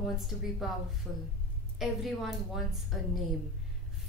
wants to be powerful. Everyone wants a name,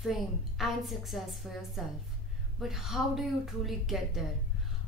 fame, and success for yourself. But how do you truly get there?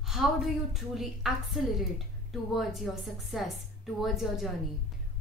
How do you truly accelerate towards your success, towards your journey?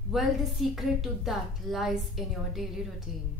Well, the secret to that lies in your daily routine.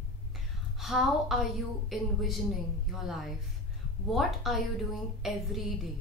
How are you envisioning your life? What are you doing every day?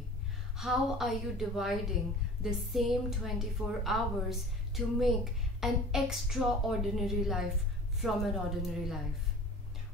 How are you dividing the same 24 hours to make an extraordinary life from an ordinary life?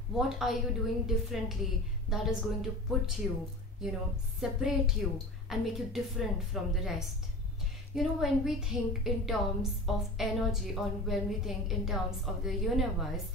What are you doing differently that is going to put you, you know, separate you and make you different from the rest? You know, when we think in terms of energy or when we think in terms of the universe,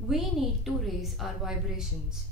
we need to raise our vibrations.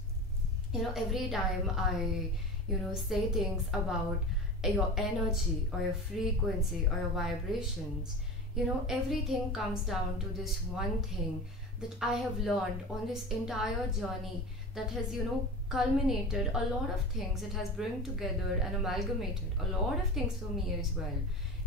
You know, every time I, you know, say things about your energy or your frequency or your vibrations, you know, everything comes down to this one thing that I have learned on this entire journey that has, you know, culminated a lot of things. It has brought together and amalgamated a lot of things for me as well.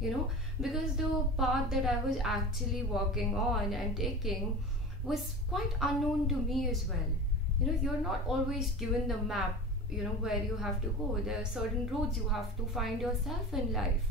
You know, because the path that I was actually walking on and taking was quite unknown to me as well. You know, you're not always given the map, you know, where you have to go. There are certain roads you have to find yourself in life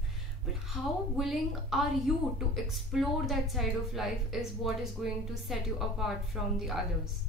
how willing are you to explore that side of life is what is going to set you apart from the others.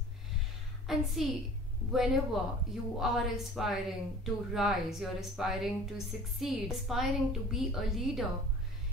And see whenever you are aspiring to rise you're aspiring to succeed aspiring to be a leader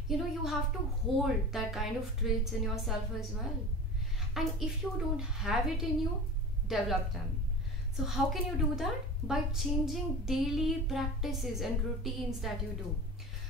you know you have to hold that kind of traits in yourself as well. And if you don't have it in you develop them. So how can you do that? By changing daily practices and routines that you do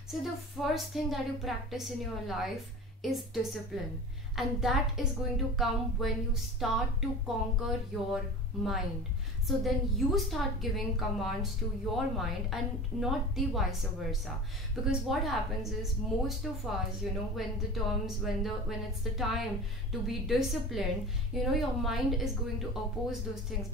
so, the first thing that you practice in your life is discipline, and that is going to come when you start to conquer your mind. So, then you start giving commands to your mind and not the vice versa. Because what happens is most of us, you know, when the terms, when the when it's the time to be disciplined, you know, your mind is going to oppose those things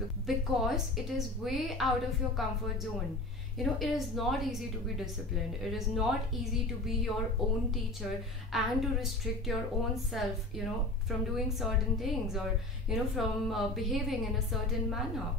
because it is way out of your comfort zone you know it is not easy to be disciplined. It is not easy to be your own teacher and to restrict your own self you know from doing certain things or you know from uh, behaving in a certain manner.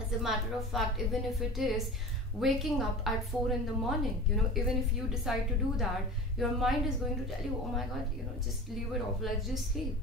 As a matter of fact even if it is waking up at 4 in the morning you know even if you decide to do that your mind is going to tell you oh my god you know just leave it off. Let's just sleep.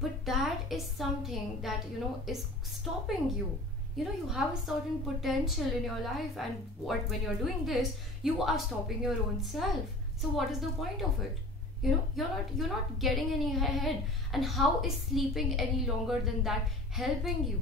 But that is something that you know is stopping you you know you have a certain potential in your life and what when you're doing this you are stopping your own self. So what is the point of it? You know you're not you're not getting any ahead and how is sleeping any longer than that helping you?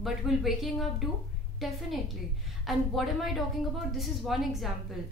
But will waking up do? Definitely. And what am i talking about? This is one example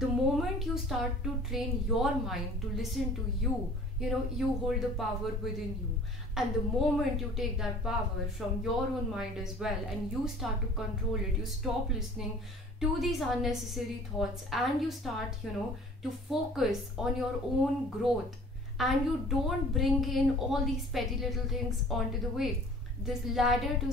the moment you start to train your mind to listen to you you know you hold the power within you. And the moment you take that power from your own mind as well and you start to control it you stop listening to these unnecessary thoughts and you start you know to focus on your own growth and you don't bring in all these petty little things onto the way this ladder to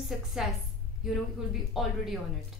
success you know you will be already on it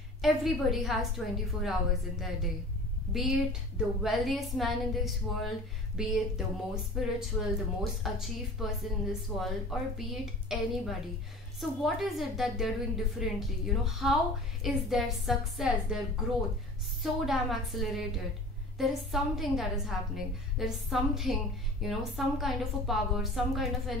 everybody has 24 hours in their day be it the wealthiest man in this world, be it the most spiritual, the most achieved person in this world, or be it anybody. So, what is it that they're doing differently? You know, how is their success, their growth so damn accelerated? There is something that is happening. There is something, you know, some kind of a power, some kind of an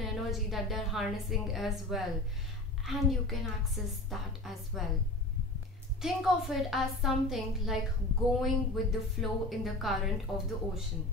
energy that they're harnessing as well. And you can access that as well think of it as something like going with the flow in the current of the ocean.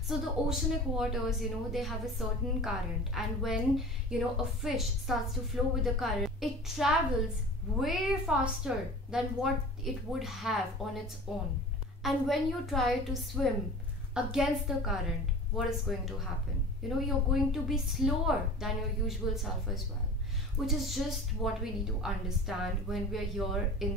So the oceanic waters you know they have a certain current and when you know a fish starts to flow with the current it travels way faster than what it would have on its own. And when you try to swim against the current what is going to happen? You know you're going to be slower than your usual self as well which is just what we need to understand when we are here in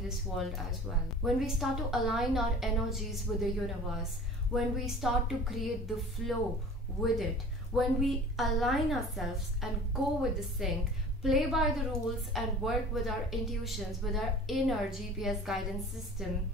this world as well. When we start to align our energies with the universe, when we start to create the flow with it, when we align ourselves and go with the sync, play by the rules and work with our intuitions, with our inner GPS guidance system,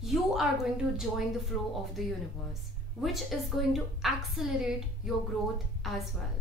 you are going to join the flow of the universe, which is going to accelerate your growth as well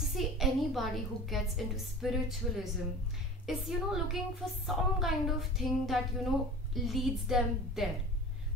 so see anybody who gets into spiritualism is you know looking for some kind of thing that you know leads them there.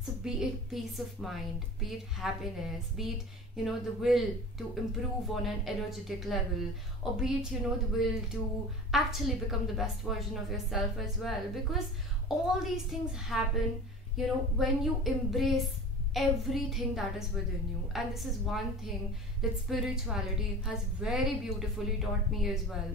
So be it peace of mind be it happiness be it you know the will to improve on an energetic level or be it you know the will to actually become the best version of yourself as well. Because all these things happen you know when you embrace everything that is within you. And this is one thing that spirituality has very beautifully taught me as well.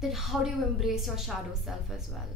That how do you embrace your shadow self as well?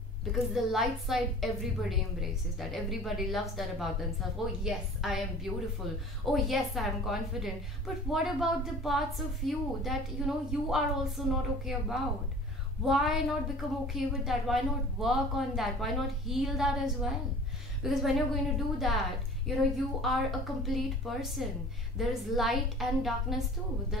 Because the light side everybody embraces that everybody loves that about themselves. Oh yes i am beautiful. Oh yes i am confident. But what about the parts of you that you know you are also not okay about why not become okay with that? Why not work on that? Why not heal that as well? Because when you're going to do that you know you are a complete person. There is light and darkness too. The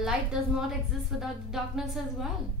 light does not exist without the darkness as well.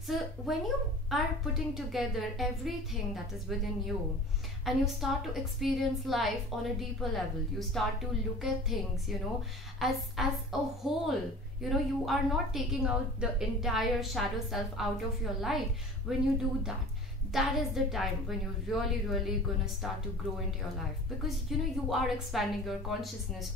So when you are putting together everything that is within you and you start to experience life on a deeper level you start to look at things you know as as a whole you know you are not taking out the entire shadow self out of your light when you do that. That is the time when you're really really going to start to grow into your life because you know you are expanding your consciousness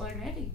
already.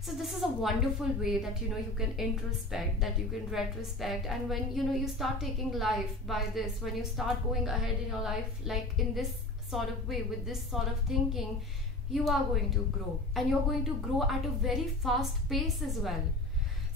So this is a wonderful way that you know you can introspect that you can retrospect. And when you know you start taking life by this when you start going ahead in your life like in this sort of way with this sort of thinking you are going to grow. And you're going to grow at a very fast pace as well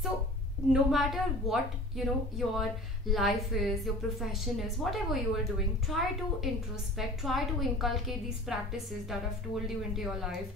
so no matter what you know your life is your profession is whatever you are doing try to introspect try to inculcate these practices that i've told you into your life.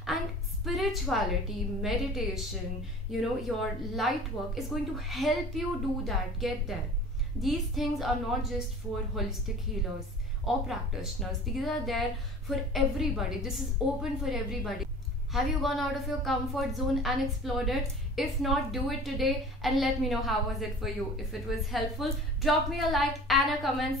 And spirituality meditation you know your light work is going to help you do that get there. These things are not just for holistic healers or practitioners. These are there for everybody. This is open for everybody have you gone out of your comfort zone and explored it? If not do it today and let me know how was it for you. If it was helpful drop me a like and a comment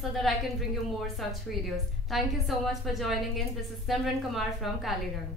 so that i can bring you more such videos. Thank you so much for joining in. This is simran kumar from Kaliraang